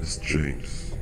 übrigens,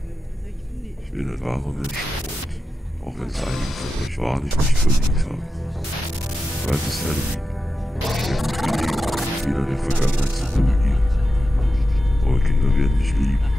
ich bin ein wahrer Menschenfreund, auch wenn es einige von euch wahrlich nicht verdient haben. Bald ist Halloween. Eine gute Gelegenheit, Fehler der Vergangenheit zu korrigieren. Eure Kinder werden mich lieben.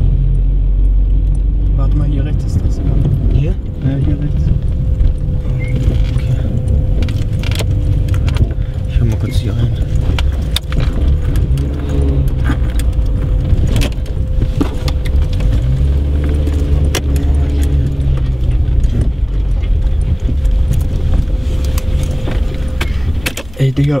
Digga.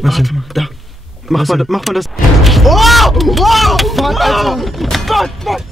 Was Warte mal, da. Mach Was mal, denn? das- mach mal das. Oh! Oh! Fuck, Alter! Fuck, fuck! Hallo?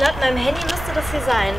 Laut meinem Handy müsste das hier sein.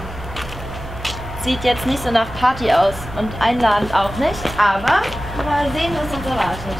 Sieht jetzt nicht so nach Party aus und einladend auch nicht, aber mal sehen, was uns erwartet.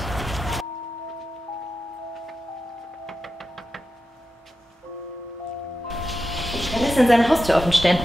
Er lässt denn seine Haustür offen stehen.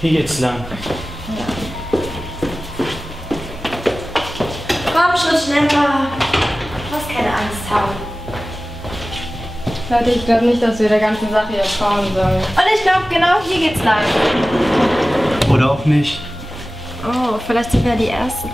Hier geht's lang. Komm, Schritt schneller. Du musst keine Angst haben. Leute, ich glaube nicht, dass wir der ganzen Sache jetzt trauen sollen. Und ich glaube, genau hier geht's lang. Oder auch nicht. Oh, vielleicht sind wir die Ersten.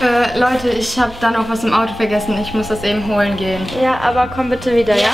Äh, Leute, ich habe da noch was im Auto vergessen. Ich muss das eben holen gehen. Ja, aber komm bitte wieder, ja?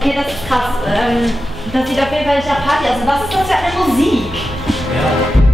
Okay, das ist krass. Ähm, das sieht auf jeden Fall nicht nach Party aus. Was ist das für eine Musik?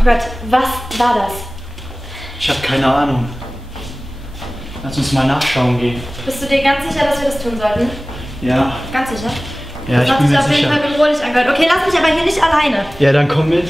Oh Gott, was war das? Ich habe keine Ahnung. Lass uns mal nachschauen gehen. Bist du dir ganz sicher, dass wir das tun sollten? Ja, Ganz sicher? ja, das ich bin mir auf jeden sicher. Fall bedrohlich angehört. Okay, lass mich aber hier nicht alleine. Ja, dann komm mit.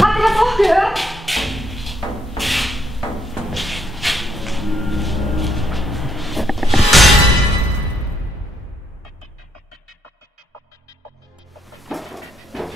Habt ihr das auch gehört?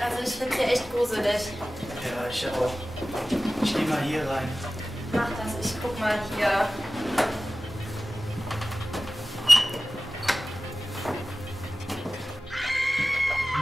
Also ich finde hier echt gruselig. Ja, ich auch. Ich geh mal hier rein. Mach das, ich guck mal hier.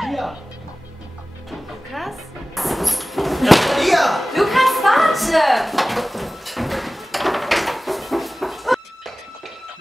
Lia! Lukas? Lia! Lukas, warte!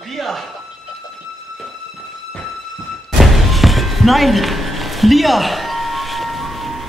Lia! Nein! Lia!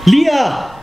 Lia!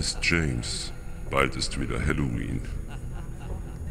Ist James. Bald ist wieder Halloween.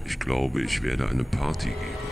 Ich glaube, ich werde eine Party geben.